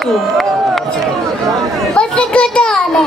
tu? Posso godare?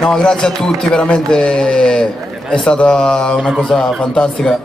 No, grazie a tutti, veramente è stata una cosa fantastica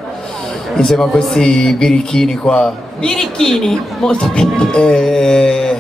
insieme a questi birichini qua. Birichini, molto bene.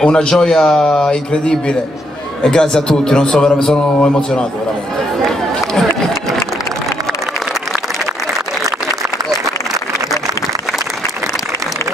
Una gioia incredibile e grazie a tutti, non so, sono emozionato veramente.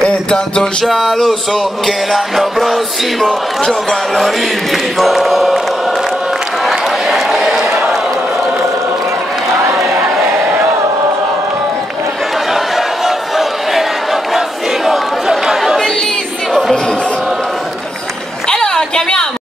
E tanto già lo so che l'anno prossimo gioco all'Olimpico.